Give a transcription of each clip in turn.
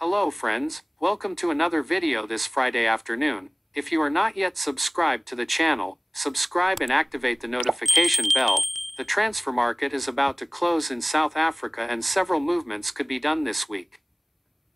Hello friends, welcome to another video this Friday afternoon. If you are not yet subscribed to the channel, subscribe and activate the notification bell. The transfer market is about to close in South Africa and several movements could be done this week.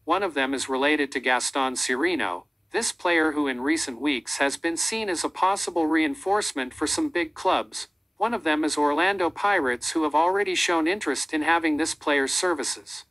One of them is related to Gaston Sirino, this player who in recent weeks has been seen as a possible reinforcement for some big clubs. One of them is Orlando Pirates who have already shown interest in having this player's services.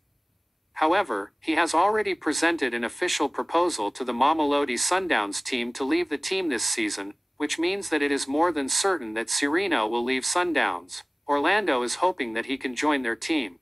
However, he has already presented an official proposal to the Mamelodi Sundowns team to leave the team this season, which means that it is more than certain that Sirino will leave Sundowns. Orlando is hoping that he can join their team.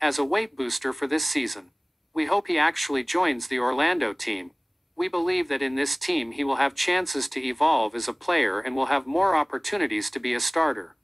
As a weight booster for this season, we hope he actually joins the Orlando team. We believe that in this team he will have chances to evolve as a player and will have more opportunities to be a starter.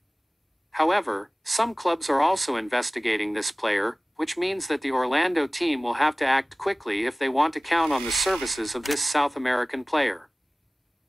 However, some clubs are also investigating this player, which means that the Orlando team will have to act quickly if they want to count on the services of this South American player.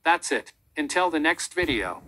That's it. Until the next video.